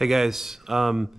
Hey guys, um,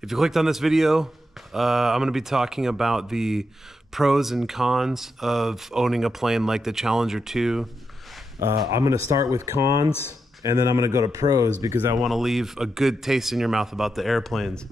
if you clicked on this video, uh, I'm going to be talking about the pros and cons of owning a plane like the Challenger 2. Uh, I'm going to start with cons and then I'm going to go to pros because I want to leave a good taste in your mouth about the airplanes.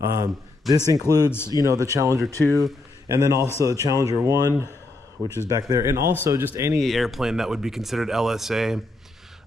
Um, this includes, you know, the Challenger 2 and then also the Challenger 1, which is back there, and also just any airplane that would be considered LSA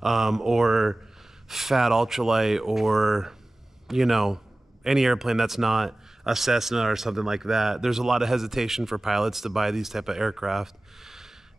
um, or fat ultralight or you know, any airplane that's not a Cessna or something like that, there's a lot of hesitation for pilots to buy these type of aircraft.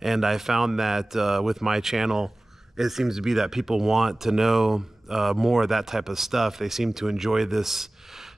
And I found that uh, with my channel, it seems to be that people want to know uh, more of that type of stuff. They seem to enjoy this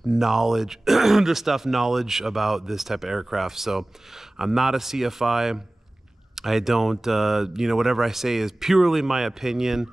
knowledge, the stuff knowledge about this type of aircraft. So I'm not a CFI. I don't, uh, you know, whatever I say is purely my opinion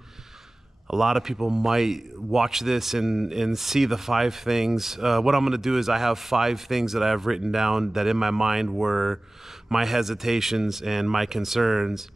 a lot of people might watch this and, and see the five things. Uh, what I'm going to do is I have five things that I have written down that in my mind were my hesitations and my concerns.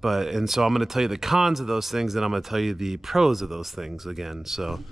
But and so I'm going to tell you the cons of those things, and I'm going to tell you the pros of those things again. So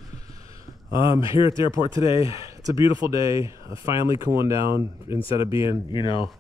um, here at the airport today, it's a beautiful day. Uh, finally cooling down instead of being, you know,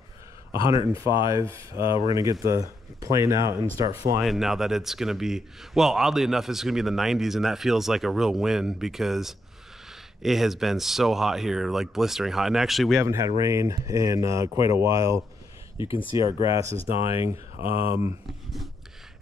105. Uh, we're going to get the plane out and start flying now that it's going to be, well, oddly enough, it's going to be in the 90s, and that feels like a real win because it has been so hot here, like blistering hot. And actually, we haven't had rain in uh, quite a while. You can see our grass is dying. Um,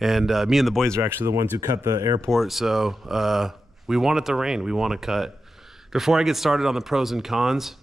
and uh, me and the boys are actually the ones who cut the airport, so uh, we want it to rain. We want to cut. Before I get started on the pros and cons,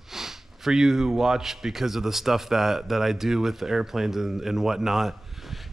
for you who watch because of the stuff that, that I do with the airplanes and, and whatnot,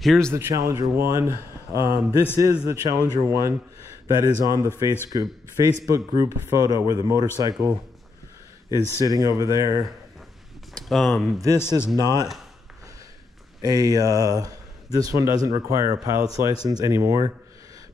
here's the Challenger 1. Um, this is the Challenger 1 that is on the face group, Facebook group photo where the motorcycle is sitting over there. Um, this is not a, uh, this one doesn't require a pilot's license anymore,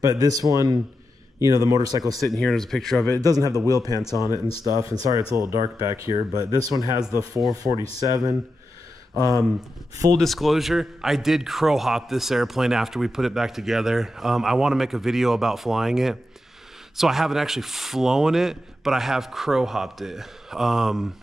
but this one you know, the motorcycle sitting here, and there's a picture of it. It doesn't have the wheel pants on it and stuff. And sorry, it's a little dark back here, but this one has the 447. Um, full disclosure, I did crow hop this airplane after we put it back together. Um, I want to make a video about flying it. So I haven't actually flown it, but I have crow hopped it. Um,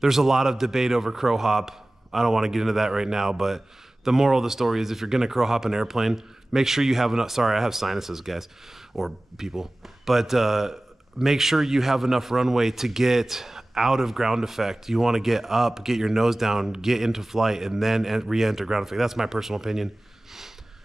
there's a lot of debate over crow hop. I don't want to get into that right now, but the moral of the story is if you're going to crow hop an airplane, make sure you have enough. Sorry, I have sinuses, guys or people. But uh, make sure you have enough runway to get out of ground effect. You want to get up, get your nose down, get into flight, and then re-enter ground effect. That's my personal opinion.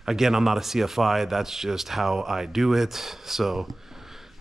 Again, I'm not a CFI. That's just how I do it. So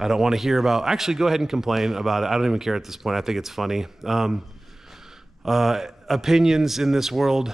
I don't want to hear about. Actually, go ahead and complain about it. I don't even care at this point. I think it's funny. Um, uh, opinions in this world,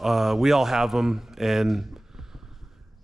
uh, we all have them, and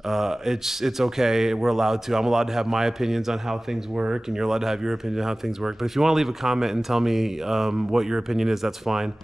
uh, it's it's okay. We're allowed to. I'm allowed to have my opinions on how things work, and you're allowed to have your opinion on how things work. But if you want to leave a comment and tell me um, what your opinion is, that's fine.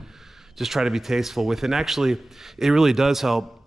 Just try to be tasteful with it. And actually, it really does help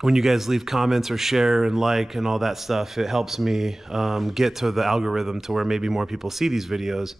when you guys leave comments or share and like and all that stuff. It helps me um, get to the algorithm to where maybe more people see these videos.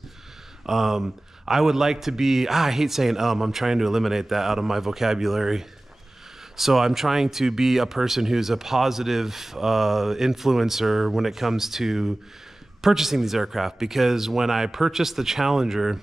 Um, I would like to be. Ah, I hate saying um. I'm trying to eliminate that out of my vocabulary. So I'm trying to be a person who's a positive uh, influencer when it comes to purchasing these aircraft because when I purchased the Challenger,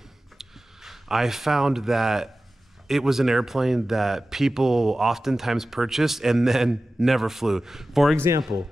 I found that it was an airplane that people oftentimes purchased and then never flew. For example,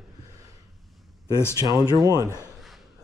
this Challenger 1.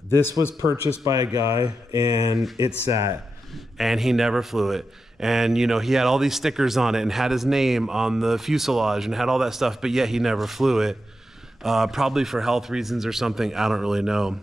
This was purchased by a guy and it sat and he never flew it and you know he had all these stickers on it and had his name on the fuselage and had all that stuff but yet he never flew it uh, probably for health reasons or something. I don't really know.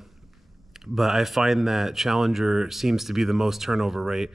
But i find that challenger seems to be the most turnover rate.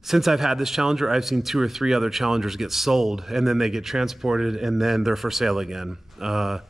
Since i've had this challenger i've seen two or three other challengers get sold and then they get transported and then they're for sale again. Uh,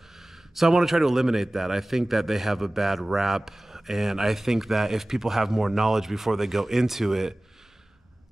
so i want to try to eliminate that. I think that they have a bad rap and i think that if people have more knowledge before they go into it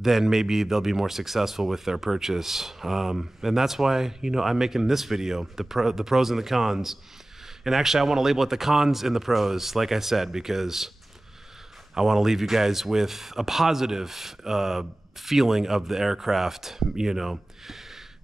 then maybe they'll be more successful with their purchase. Um, and that's why, you know, I'm making this video, the, pro, the pros and the cons. And actually, I want to label it the cons and the pros, like I said, because I want to leave you guys with a positive uh, feeling of the aircraft, you know.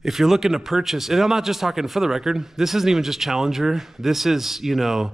If you're looking to purchase, and I'm not just talking for the record, this isn't even just Challenger. This is, you know,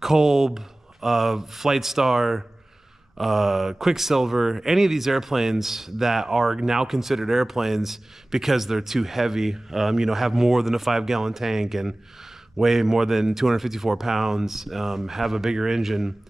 Kolb, uh, Flight Star, uh, Quicksilver, any of these airplanes that are now considered airplanes because they're too heavy, um, you know, have more than a five gallon tank and weigh more than 254 pounds, um, have a bigger engine.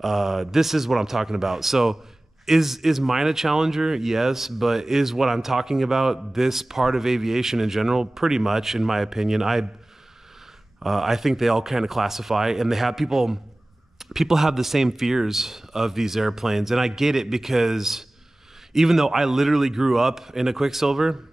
Uh, this is what I'm talking about. So, is is mine a challenger? Yes, but is what I'm talking about this part of aviation in general? Pretty much, in my opinion. I uh, I think they all kind of classify, and they have people people have the same fears of these airplanes, and I get it because even though I literally grew up in a Quicksilver,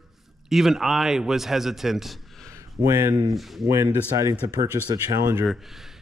even I was hesitant when when deciding to purchase a Challenger.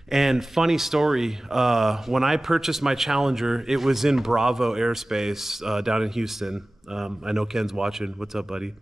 And funny story, uh, when I purchased my Challenger, it was in Bravo Airspace uh, down in Houston. Um, I know Ken's watching. What's up, buddy?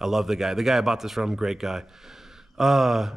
I love the guy. The guy I bought this from, great guy. Uh,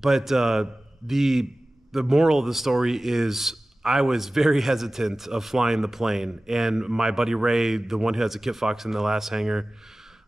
but uh, the the moral of the story is I was very hesitant of flying the plane, and my buddy Ray, the one who has a Kit Fox in the last hangar,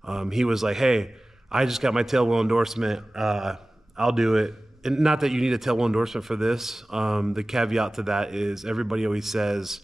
um, he was like, "Hey, I just got my tailwheel endorsement. Uh, I'll do it." And not that you need a tailwheel endorsement for this. Um, the caveat to that is everybody always says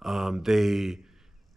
um, they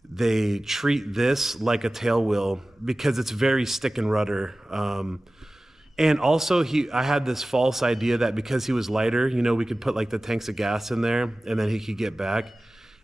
they treat this like a tailwheel because it's very stick and rudder. And also he I had this false idea that because he was lighter, you know, we could put like the tanks of gas in there and then he could get back.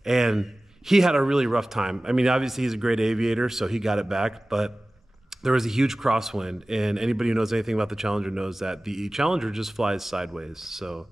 And he had a really rough time. I mean, obviously he's a great aviator, so he got it back, but there was a huge crosswind and anybody who knows anything about the Challenger knows that the Challenger just flies sideways. So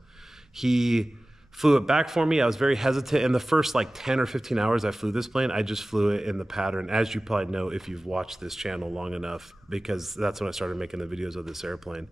he flew it back for me. I was very hesitant. In the first like 10 or 15 hours I flew this plane, I just flew it in the pattern, as you probably know if you've watched this channel long enough, because that's when I started making the videos of this airplane.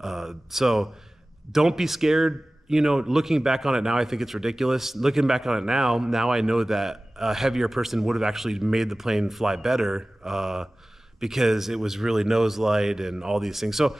Uh, so don't be scared. You know, looking back on it now, I think it's ridiculous. Looking back on it now, now I know that a heavier person would have actually made the plane fly better uh, because it was really nose light and all these things. So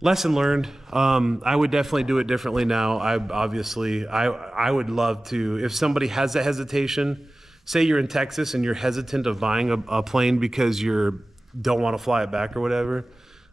lesson learned. Um, I would definitely do it differently now. I obviously, I I would love to. If somebody has a hesitation, say you're in Texas and you're hesitant of buying a, a plane because you don't want to fly it back or whatever,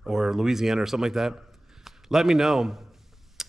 or Louisiana or something like that. Let me know.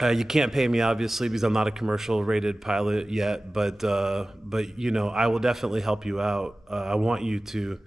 Uh, you can't pay me obviously because I'm not a commercial rated pilot yet, but uh, but you know I will definitely help you out. Uh, I want you to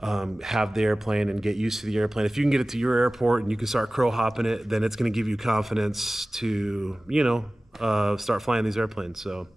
um, have the airplane and get used to the airplane. If you can get it to your airport and you can start crow hopping it, then it's going to give you confidence to, you know, uh, start flying these airplanes. So,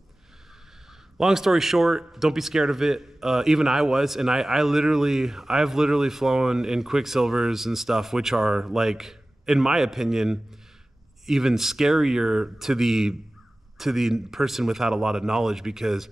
long story short, don't be scared of it. Uh, even I was, and I, I literally, I've literally flown in Quicksilvers and stuff, which are like, in my opinion, even scarier to the to the person without a lot of knowledge because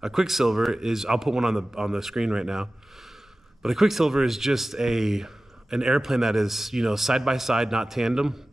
a Quicksilver is. I'll put one on the on the screen right now but a Quicksilver is just a an airplane that is you know side by side, not tandem.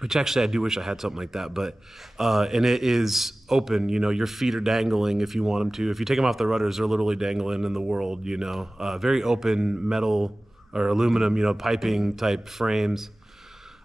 Which actually I do wish I had something like that, but uh, and it is open. You know, your feet are dangling if you want them to. If you take them off the rudders, they're literally dangling in the world. You know, uh, very open metal or aluminum. You know, piping type frames.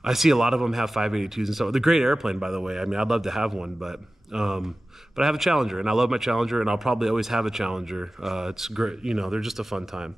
I see a lot of them have 582s and stuff. The great airplane, by the way. I mean, I'd love to have one, but um, but I have a Challenger, and I love my Challenger, and I'll probably always have a Challenger. Uh, it's great. You know, they're just a fun time.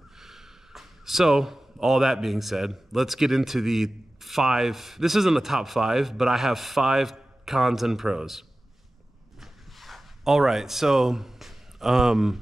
So, all that being said, let's get into the five. This isn't the top five, but I have five cons and pros. All right, so um,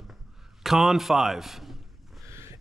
con five.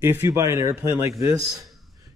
If you buy an airplane like this,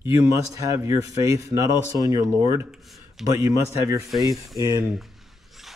you must have your faith not also in your Lord, but you must have your faith in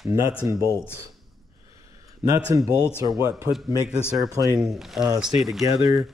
nuts and bolts. Nuts and bolts are what put make this airplane uh, stay together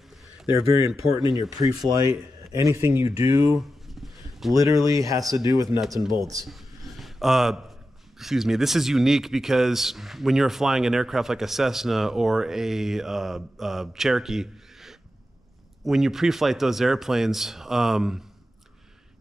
they're very important in your pre-flight. Anything you do literally has to do with nuts and bolts. Uh, excuse me, this is unique because when you're flying an aircraft like a Cessna or a uh, uh, Cherokee, when you pre-flight those airplanes, um,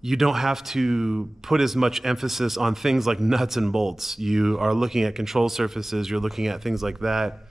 you don't have to put as much emphasis on things like nuts and bolts. You are looking at control surfaces, you're looking at things like that.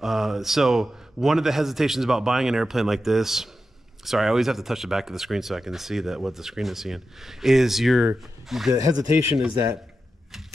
Uh, so one of the hesitations about buying an airplane like this, sorry, I always have to touch the back of the screen so I can see that what the screen is seeing, is your the hesitation is that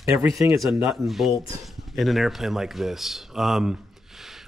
everything is a nut and bolt in an airplane like this. Um,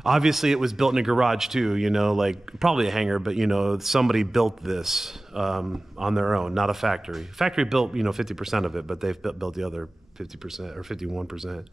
obviously, it was built in a garage too. You know, like probably a hangar, but you know, somebody built this um, on their own, not a factory. Factory built you know fifty percent of it, but they've built the other fifty percent or fifty one percent.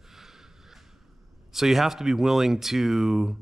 So you have to be willing to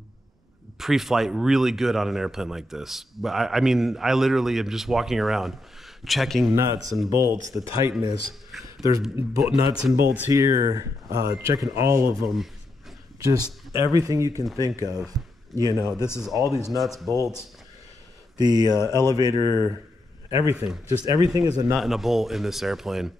pre-flight really good on an airplane like this. But I, I mean, I literally am just walking around checking nuts and bolts, the tightness. There's nuts and bolts here, uh, checking all of them, just everything you can think of. You know, this is all these nuts, bolts, the uh, elevator, everything. Just everything is a nut and a bolt in this airplane.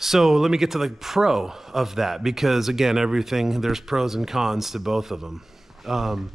So let me get to the pro of that because again, everything there's pros and cons to both of them. Um,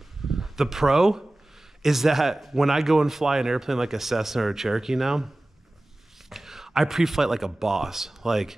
the pro is that when I go and fly an airplane like a Cessna or a Cherokee now, I pre-flight like a boss. Like,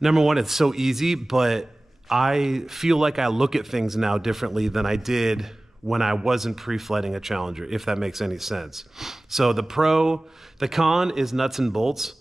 number one, it's so easy, but I feel like I look at things now differently than I did when I wasn't pre-flighting a Challenger, if that makes any sense. So the pro, the con is nuts and bolts.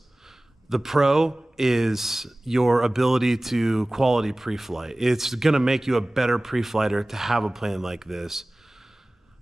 The pro is your ability to quality pre-flight. It's going to make you a better pre-flighter to have a plane like this.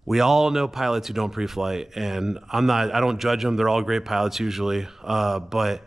We all know pilots who don't pre-flight, and I'm not. I don't judge them. They're all great pilots usually, uh, but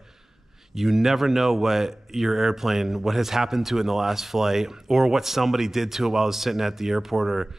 you never know what your airplane, what has happened to it in the last flight, or what somebody did to it while I was sitting at the airport, or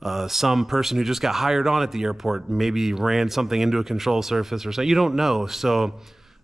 uh, some person who just got hired on at the airport maybe ran something into a control surface or something. You don't know. So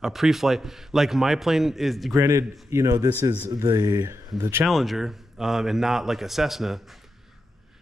a pre-flight. Like my plane is granted you know this is the the challenger um, and not like a cessna.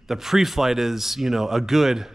The pre-flight is you know a good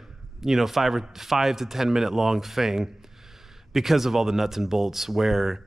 you know five or five to ten minute long thing because of all the nuts and bolts where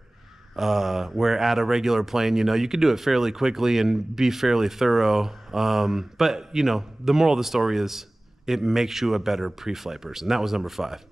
uh, where at a regular plane you know you can do it fairly quickly and be fairly thorough. Um, but you know the moral of the story is it makes you a better pre-flight person. That was number five.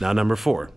Now number four.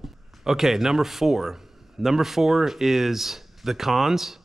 Okay number four Number four is the cons.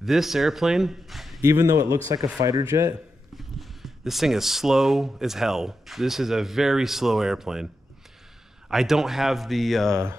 This airplane, even though it looks like a fighter jet, this thing is slow as hell. This is a very slow airplane. I don't have the, uh,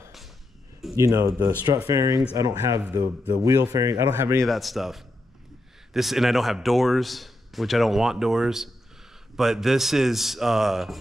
you know, the strut fairings. I don't have the, the wheel fairing. I don't have any of that stuff. This, and I don't have doors, which I don't want doors. But this is uh,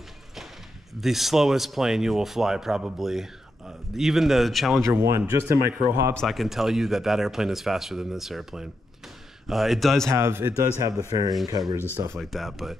the slowest plane you will fly probably uh, even the Challenger 1, just in my crow hops, I can tell you that that airplane is faster than this airplane. Uh, it does have it does have the fairing covers and stuff like that, but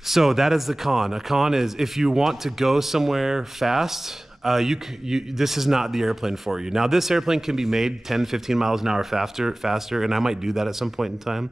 so that is the con. A con is if you want to go somewhere fast, uh, you, you this is not the airplane for you. Now this airplane can be made 10, 15 miles an hour faster, faster, and I might do that at some point in time.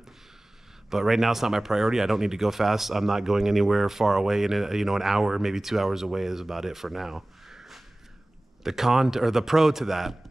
But right now it's not my priority. I don't need to go fast. I'm not going anywhere far away. And you know, an hour, maybe two hours away is about it for now. The con or the pro to that.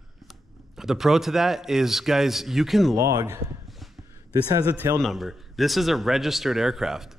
The pro to that is, guys, you can log. This has a tail number. This is a registered aircraft.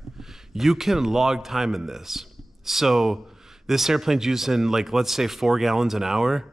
You can log time in this. So this airplane's using like let's say four gallons an hour.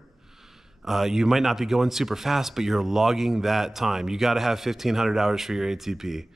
Uh, you might not be going super fast, but you're logging that time. You got to have 1,500 hours for your ATP.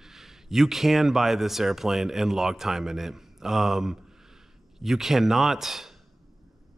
You can buy this airplane and log time in it. Um, you cannot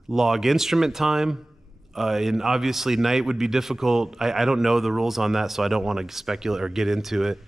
log instrument time. Uh, and obviously, night would be difficult. I, I, don't know the rules on that, so I don't want to speculate or get into it.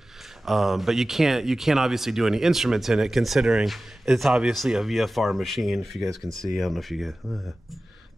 Um, but you can't you can't obviously do any instruments in it, considering it's obviously a VFR machine. If you guys can see, I don't know if you get uh,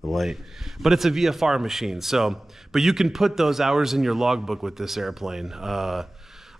the light, but it's a VFR machine. So, but you can put those hours in your logbook with this airplane. Uh,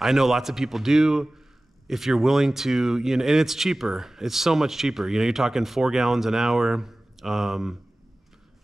I know lots of people do. If you're willing to, you know, and it's cheaper. It's so much cheaper. You know, you're talking four gallons an hour um,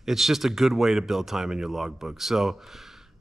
it's just a good way to build time in your logbook. So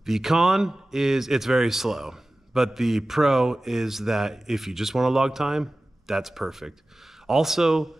the con is it's very slow, but the pro is that if you just want to log time, that's perfect. Also,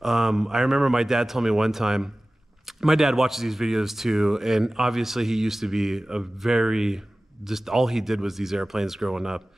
um, I remember my dad told me one time. My dad watches these videos too, and obviously he used to be a very just all he did was these airplanes growing up.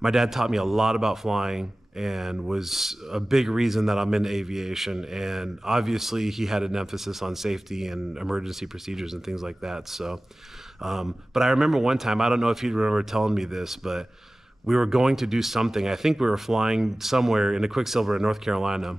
My dad taught me a lot about flying and was a big reason that I'm in aviation. And obviously, he had an emphasis on safety and emergency procedures and things like that. So, um, but I remember one time, I don't know if you remember telling me this, but we were going to do something. I think we were flying somewhere in a Quicksilver in North Carolina.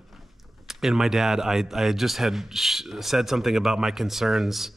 And my dad, I, I just had said something about my concerns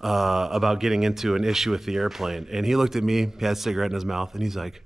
uh, about getting into an issue with the airplane. And he looked at me, he had a cigarette in his mouth, and he's like,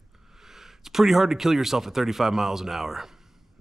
it's pretty hard to kill yourself at 35 miles an hour.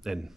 And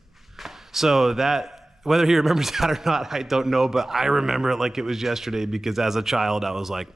so that, whether he remembers that or not, I don't know, but I remember it like it was yesterday because as a child, I was like,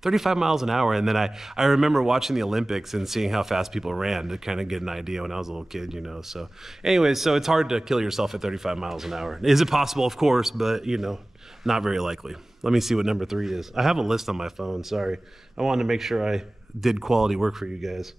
35 miles an hour. And then I, I remember watching the Olympics and seeing how fast people ran to kind of get an idea when I was a little kid, you know. So, anyways, so it's hard to kill yourself at 35 miles an hour. Is it possible? Of course, but, you know, not very likely. Let me see what number three is. I have a list on my phone. Sorry. I wanted to make sure I did quality work for you guys.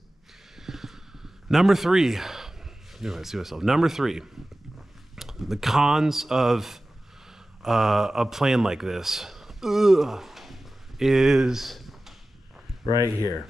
Number three. I see myself. Number three. The cons of uh, a plan like this ugh, is right here.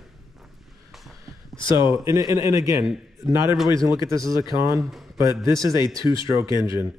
So, and, and, and again, not everybody's gonna look at this as a con, but this is a two stroke engine.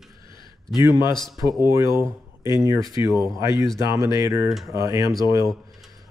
You must put oil in your fuel. I use Dominator, uh, AMSOIL,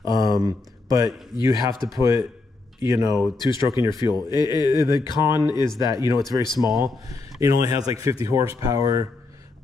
um, but you have to put, you know, two stroke in your fuel. It, it, the con is that, you know, it's very small. It only has like 50 horsepower.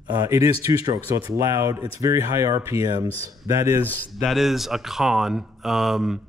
Uh, it is two stroke, so it's loud. It's very high RPMs. That is that is a con. Um,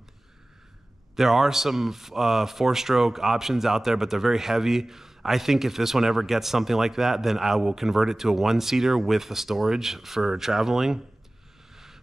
there are some uh, four stroke options out there, but they're very heavy. I think if this one ever gets something like that, then I will convert it to a one seater with the storage for traveling.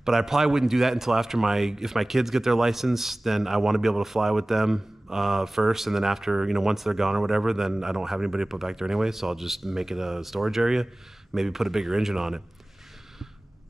But I probably wouldn't do that until after my if my kids get their license. Then I want to be able to fly with them uh, first, and then after you know once they're gone or whatever, then I don't have anybody to put back there anyway. So I'll just make it a storage area, maybe put a bigger engine on it.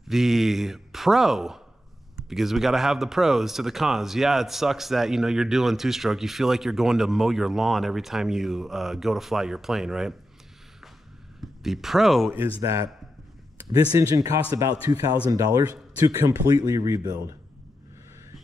The Pro because we got to have the pros to the cons. Yeah, it sucks that you know you're doing two stroke. You feel like you're going to mow your lawn every time you uh, go to fly your plane, right? The pro is that this engine costs about two thousand dollars to completely rebuild.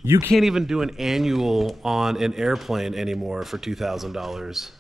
You can't even do an annual on an airplane anymore for two thousand um, dollars.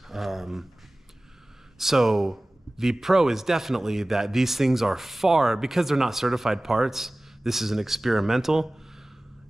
So the pro is definitely that these things are far because they're not certified parts. This is an experimental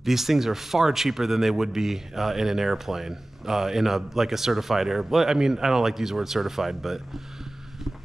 these things are far cheaper than they would be uh, in an airplane, uh, in a like a certified air. I mean, I don't like these words certified, but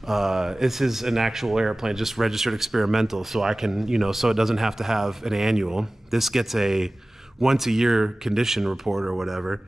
uh, this is an actual airplane, just registered experimental. So I can, you know, so it doesn't have to have an annual. This gets a once a year condition report or whatever,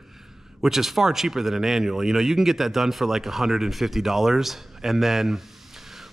which is far cheaper than an annual. You know, you can get that done for like $150, and then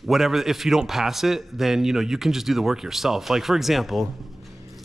whatever. If you don't pass it, then you know you can just do the work yourself. Like for example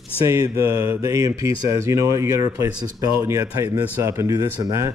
say the the A&P says, you know what, you got to replace this belt and you got to tighten this up and do this and that.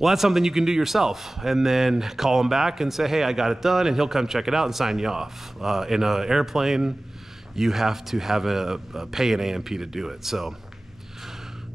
Well, that's something you can do yourself, and then call him back and say, hey, I got it done, and he'll come check it out and sign you off. Uh, in an airplane, you have to have a, a pay an A&P to do it. So,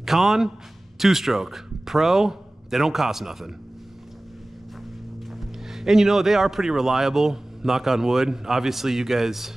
con, two stroke. Pro, they don't cost nothing. And you know, they are pretty reliable, knock on wood. Obviously, you guys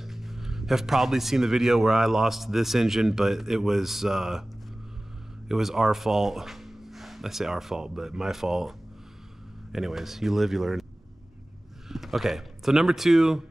have probably seen the video where I lost this engine, but it was uh, it was our fault. I say our fault, but my fault. Anyways, you live, you learn. Okay, so number two,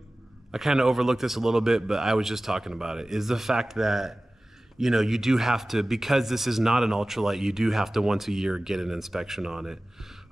I kind of overlooked this a little bit, but I was just talking about it, is the fact that, you know, you do have to, because this is not an ultralight, you do have to once a year get an inspection on it.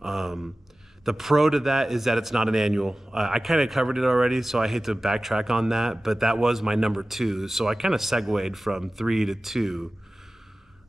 Um, the pro to that is that it's not an annual. Uh, I kind of covered it already, so I hate to backtrack on that, but that was my number two. So I kind of segued from three to two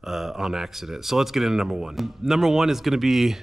uh, on accident. So let's get into number one. Number one is going to be,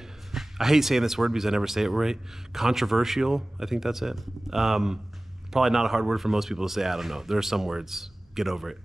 I hate saying this word because I never say it right, controversial. I think that's it. Um, probably not a hard word for most people to say. I don't know. There are some words. Get over it.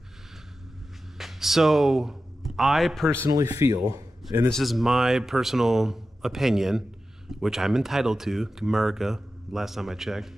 So I personally feel, and this is my personal opinion, which I'm entitled to, America, last time I checked,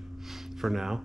for now.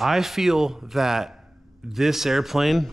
I feel that this airplane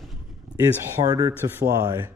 is harder to fly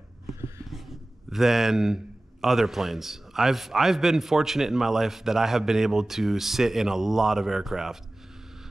than other planes. I've I've been fortunate in my life that I have been able to sit in a lot of aircraft,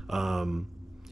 um,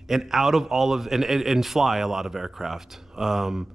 and out of all of and, and, and fly a lot of aircraft, um,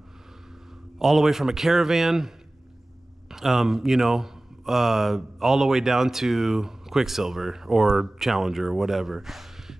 all the way from a caravan, um, you know, uh, all the way down to Quicksilver or Challenger or whatever.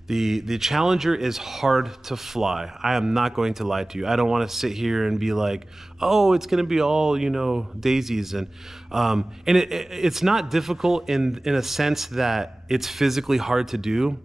The, the Challenger is hard to fly. I am not going to lie to you. I don't want to sit here and be like, oh, it's going to be all, you know, daisies. And, um, and it, it, it's not difficult in, in a sense that it's physically hard to do.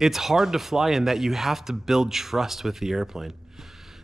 It's hard to fly in that you have to build trust with the airplane.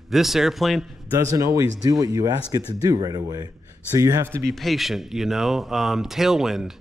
This airplane doesn't always do what you ask it to do right away. So you have to be patient, you know. Um, tailwind.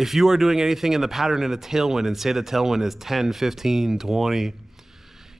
If you are doing anything in the pattern in a tailwind and say the tailwind is 10, 15, 20,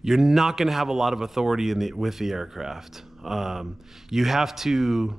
you're not going to have a lot of authority in the, with the aircraft. Um, you have to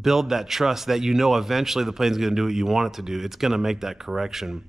build that trust that you know eventually the plane's going to do what you want it to do. It's going to make that correction.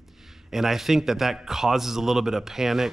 And I think that that causes a little bit of panic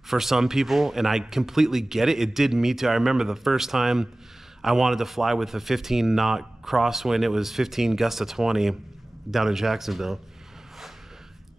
for some people, and I completely get it. It did me too. I remember the first time I wanted to fly with a 15 knot crosswind, it was 15 gust to 20 down in Jacksonville.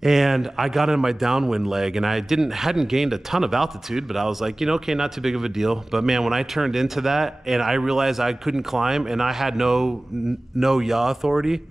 And I got in my downwind leg and I didn't hadn't gained a ton of altitude, but I was like, you know, okay, not too big of a deal. But man, when I turned into that and I realized I couldn't climb and I had no no yaw authority,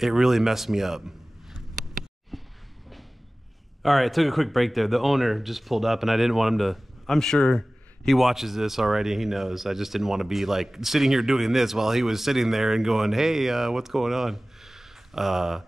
it really messed me up. All right, took a quick break there. The owner just pulled up and I didn't want him to I'm sure he watches this already. He knows. I just didn't want to be like sitting here doing this while he was sitting there and going, "Hey, uh, what's going on?" Uh,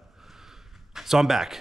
so I'm back.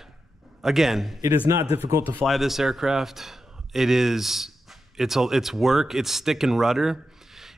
Again, it is not difficult to fly this aircraft. It is, it's a, it's work. It's stick and rudder,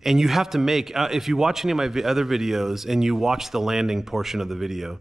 and you have to make. Uh, if you watch any of my other videos and you watch the landing portion of the video,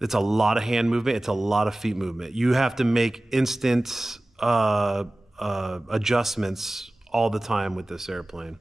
it's a lot of hand movement. It's a lot of feet movement. You have to make instant uh, uh, adjustments all the time with this airplane.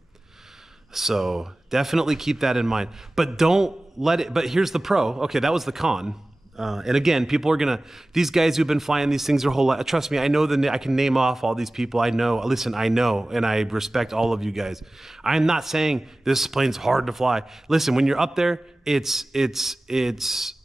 So definitely keep that in mind. But don't let it. But here's the pro. Okay, that was the con. Uh, and again, people are gonna. These guys who've been flying these things their whole life. Trust me, I know the. I can name off all these people. I know. Listen, I know, and I respect all of you guys. I'm not saying this plane's hard to fly. Listen, when you're up there, it's it's it's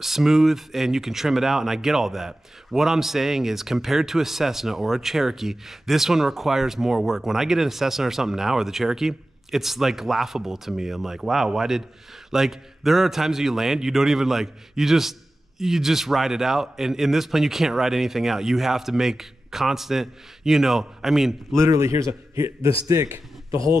smooth and you can trim it out, and I get all that. What I'm saying is, compared to a Cessna or a Cherokee, this one requires more work. When I get in a Cessna or something now, or the Cherokee, it's like laughable to me. I'm like, wow, why did, like, there are times you land, you don't even like, you just, you just ride it out. And in this plane, you can't ride anything out. You have to make constant, you know, I mean, literally, here's a, here, the stick, the whole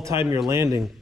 time you're landing,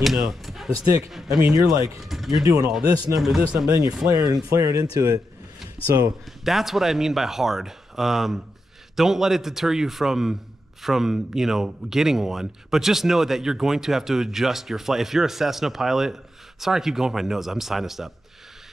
you know, the stick, I mean, you're like, you're doing all this number, this number, then you're flaring, flaring into it. So that's what I mean by hard. Um, don't let it deter you from from you know getting one, but just know that you're going to have to adjust your flight. If you're a Cessna pilot, sorry I keep going with my nose, I'm sinused up.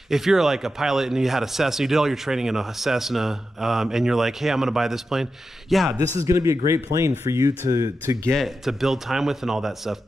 If you're like a pilot and you had a Cessna, you did all your training in a Cessna, um, and you're like, hey, I'm going to buy this plane. Yeah, this is going to be a great plane for you to to get to build time with and all that stuff.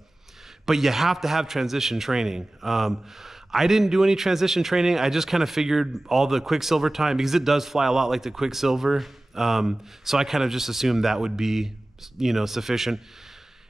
But you have to have transition training. Um, I didn't do any transition training. I just kind of figured all the Quicksilver time because it does fly a lot like the Quicksilver. Um, so I kind of just assumed that would be, you know, sufficient.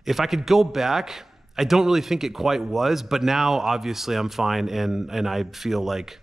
If I could go back, I don't really think it quite was, but now obviously I'm fine and and I feel like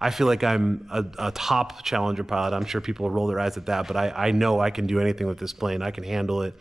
I feel like I'm a, a top Challenger pilot. I'm sure people roll their eyes at that, but I, I know I can do anything with this plane. I can handle it.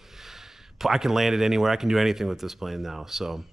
I can land it anywhere. I can do anything with this plane now. So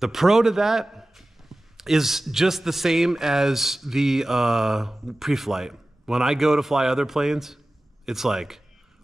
the pro to that is just the same as the uh, pre-flight. When I go to fly other planes, it's like,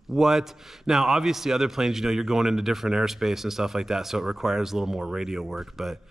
what? Now, obviously, other planes, you know, you're going into different airspace and stuff like that, so it requires a little more radio work. But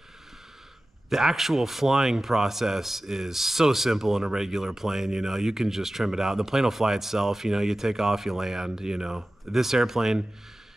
the actual flying process is so simple in a regular plane. You know, you can just trim it out. The plane will fly itself. You know, you take off, you land. You know, this airplane,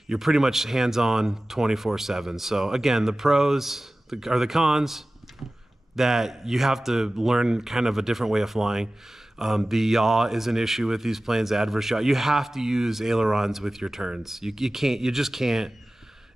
you're pretty much hands-on 24/7. So again, the pros are the cons that you have to learn kind of a different way of flying. Um, the yaw is an issue with these planes, adverse yaw. You have to use ailerons with your turns. You, you can't, you just can't.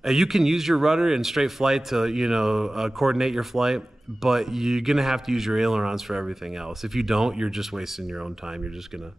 Uh, you can use your rudder in straight flight to, you know, uh, coordinate your flight, but you're gonna have to use your ailerons for everything else. If you don't, you're just wasting your own time. You're just gonna,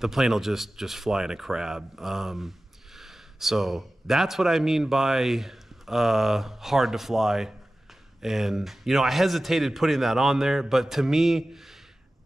the plane will just just fly in a crab. Um, so that's what I mean by uh, hard to fly. And, you know, I hesitated putting that on there, but to me,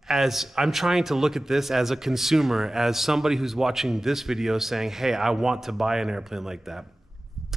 as I'm trying to look at this as a consumer, as somebody who's watching this video saying, hey, I want to buy an airplane like that.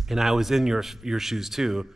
And I was in your, your shoes too.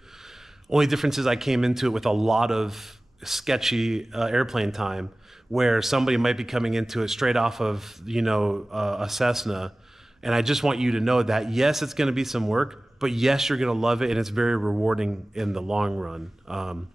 Only difference is I came into it with a lot of sketchy uh, airplane time where somebody might be coming into it straight off of, you know, uh, a Cessna. And I just want you to know that, yes, it's going to be some work, but yes, you're going to love it, and it's very rewarding in the long run. Um,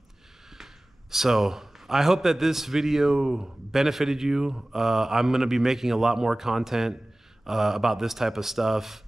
so I hope that this video benefited you. Uh, I'm going to be making a lot more content uh, about this type of stuff.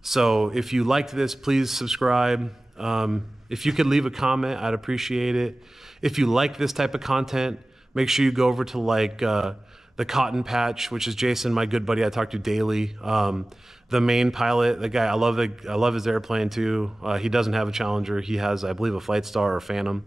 So if you liked this, please subscribe. Um, if you could leave a comment, I'd appreciate it. If you like this type of content, make sure you go over to like uh, the Cotton Patch, which is Jason, my good buddy I talk to daily. Um, the main pilot, the guy I love the I love his airplane too. Uh, he doesn't have a Challenger. He has, I believe, a Flight Star or Phantom.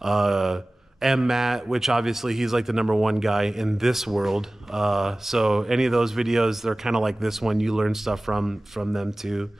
Uh, M Matt, which obviously he's like the number one guy in this world. Uh, so any of those videos, they're kind of like this one. You learn stuff from from them too.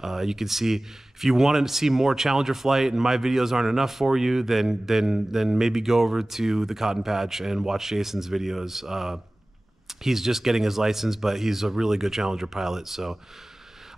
Uh, you can see if you want to see more Challenger flight and my videos aren't enough for you, then then then maybe go over to the Cotton Patch and watch Jason's videos. Uh, he's just getting his license, but he's a really good Challenger pilot. So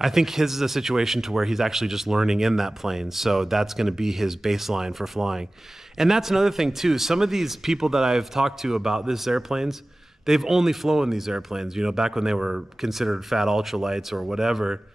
I think his is a situation to where he's actually just learning in that plane. So that's going to be his baseline for flying. And that's another thing too. Some of these people that I've talked to about these airplanes, they've only flown these airplanes, you know, back when they were considered fat ultralights or whatever.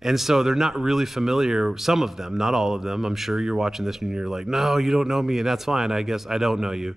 And so they're not really familiar, some of them, not all of them. I'm sure you're watching this and you're like, no, you don't know me. And that's fine. I guess I don't know you.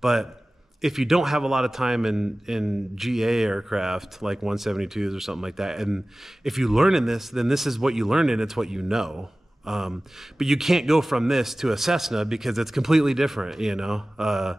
But if you don't have a lot of time in, in GA aircraft, like 172s or something like that, and if you learn in this, then this is what you learn and it's what you know. Um, but you can't go from this to a Cessna because it's completely different, you know? Uh,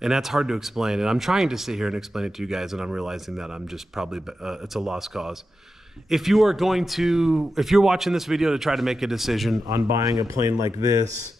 and that's hard to explain. And I'm trying to sit here and explain it to you guys, and I'm realizing that I'm just probably, uh, it's a lost cause if you are going to, if you're watching this video to try to make a decision on buying a plane like this,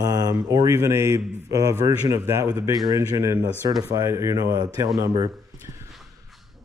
um, or even a, a, version of that with a bigger engine and a certified, you know, a tail number,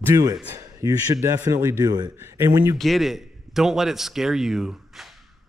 do it. You should definitely do it. And when you get it, don't let it scare you.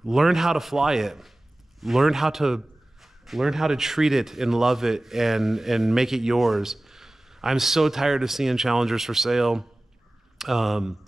Learn how to fly it. Learn how to learn how to treat it and love it and and make it yours. I'm so tired of seeing challengers for sale. Um,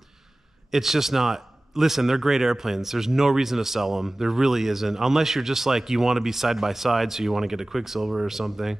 it's just not listen they're great airplanes. There's no reason to sell them. There really isn't unless you're just like you want to be side by side so you want to get a quicksilver or something.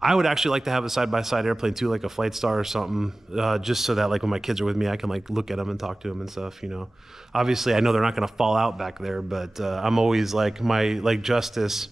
I would actually like to have a side by side airplane too like a flight star or something uh, just so that like when my kids are with me i can like look at them and talk to them and stuff you know? Obviously i know they're not going to fall out back there but uh, i'm always like my like justice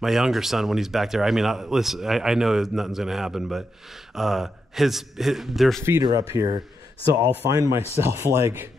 my younger son when he's back there i mean I, listen I, I know nothing's going to happen but uh, his, his their feet are up here so I'll find myself like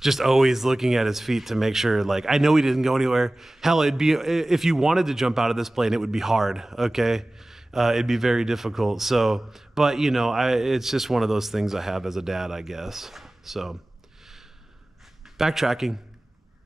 just always looking at his feet to make sure like I know he didn't go anywhere. Hell, it'd be if you wanted to jump out of this plane, it would be hard. Okay. Uh, it'd be very difficult. So, but you know, I, it's just one of those things I have as a dad, I guess. So, backtracking.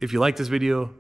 If you like this video,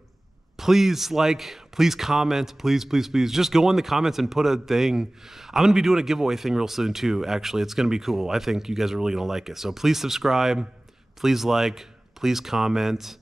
please like, please comment, please, please, please. Just go in the comments and put a thing. I'm gonna be doing a giveaway thing real soon too. Actually, it's gonna be cool. I think you guys are really gonna like it. So please subscribe, please like, please comment.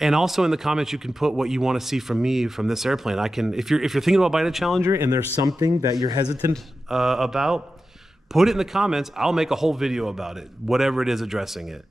And also in the comments, you can put what you want to see from me from this airplane. I can, if you're if you're thinking about buying a Challenger and there's something that you're hesitant uh, about, put it in the comments. I'll make a whole video about it, whatever it is addressing it.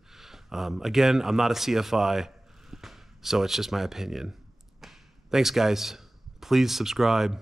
Um, again, I'm not a CFI, so it's just my opinion. Thanks, guys. Please subscribe.